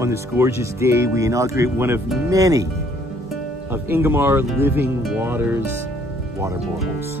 On this gorgeous day, we inaugurate one of many of Ingomar Living Waters water boreholes.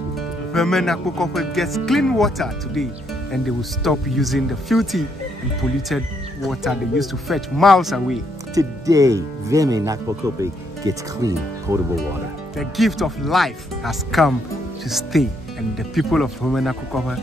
Weme-Nakpokope gets clean water today and they will stop using the filthy and polluted water they used to fetch miles away. Today, Weme-Nakpokope gets clean, potable water. The gift of life has come to stay and the people of Weme-Nakpokope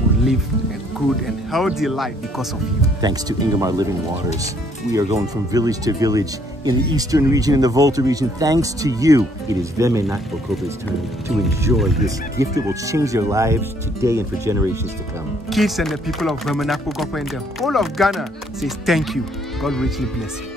will live a good and healthy life because of you. Thanks to Ingomar Living Waters, we are going from village to village in the eastern region, in the Volta region. Thanks to you, it is Weme-Nakpokope's time to enjoy this gift that will change their lives today and for generations to come. Kids and the people of Weme-Nakpokope and the whole of Ghana says thank you. God richly bless you.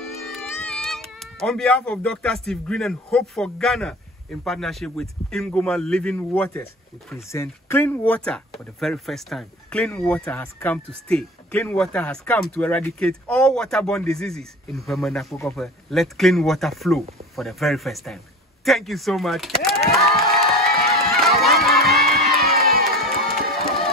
On behalf of Dr. Steve Green and Hope for Ghana, in partnership with Ingomar Living Waters, we present clean water for the very first time. Clean water has come to stay. Clean water has come to eradicate all waterborne diseases in Weme-Nakpokope. Let clean water flow for the very first time. Thank you so much.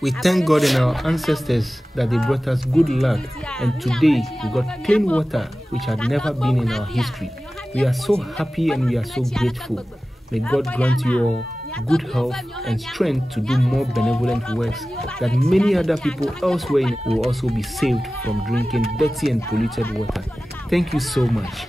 We thank God and our ancestors that they brought us good luck, and today we got clean water which had never been in our history. We are so happy and we are so grateful. May God grant you all good health and strength to do more benevolent works that many other people elsewhere will also be saved from drinking dirty and polluted water. Thank you so much.